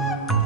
Música